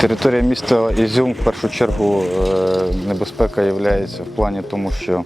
Територія міста Ізюм в першу чергу е, небезпека є в плані тому, що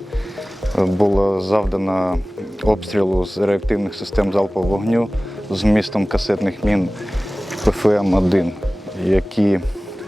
е, було завдано обстрілу з реактивних систем залпового вогню з вмістом касетних мін ПФМ-1, які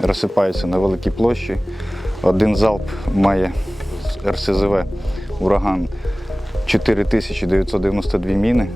розсипаються на великій площі. Один залп має РСЗВ ураган 4992 міни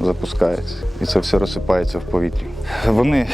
запускається, і це все розсипається в повітрі. Вони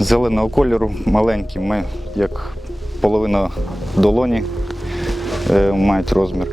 зеленого кольору, маленькі, ми, як половина долоні е, мають розмір.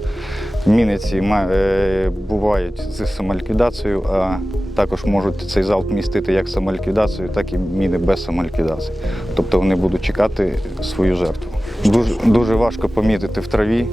Міни ці е, бувають з самоліквідацією, а також можуть цей залп містити як самоліквідацію, так і міни без самоліквідації. Тобто вони будуть чекати свою жертву. Дуже, дуже важко помітити в траві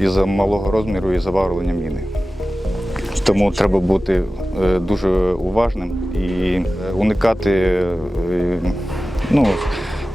із-за малого розміру і забарвлення міни. Тому треба бути е, дуже уважним і е, уникати е, ну,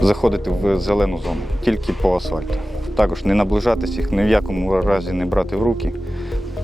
заходити в зелену зону тільки по асфальту. Також не наближатись їх, ні в якому разі не брати в руки,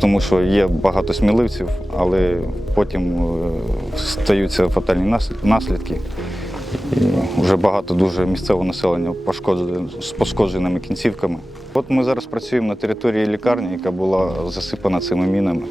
тому що є багато сміливців, але потім стаються фатальні нас- наслідки. І вже багато дуже місцевого населення з пошкодженими кінцівками. От ми зараз працюємо на території лікарні, яка була засипана цими мінами.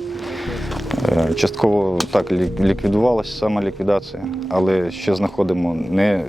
Е, Частково так ліквідувалася сама ліквідація, але ще знаходимо не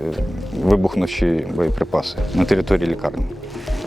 вибухнувші боєприпаси на території лікарні.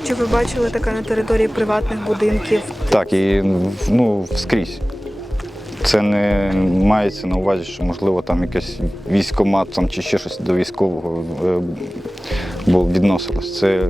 Чи ви бачили таке на території приватних будинків? Так, і ну, вскрізь. Це не мається на увазі, що можливо там якийсь військомат там, чи ще щось до військового е, відносилось. Це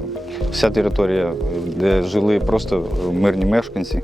вся територія, де жили просто мирні мешканці,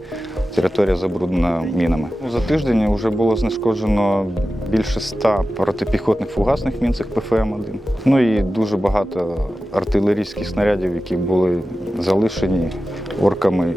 територія забруднена мінами. Ну, За тиждень вже було знешкоджено більше ста протипіхотних фугасних мін цих ПФМ-1. Ну і дуже багато артилерійських снарядів, які були залишені орками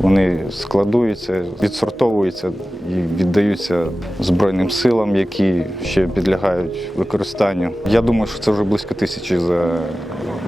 вони складуються, відсортовуються і віддаються Збройним силам, які ще підлягають використанню. Я думаю, що це вже близько тисячі за,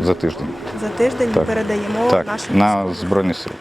за тиждень. За тиждень Так. передаємо Так, нашим на Збройні сили.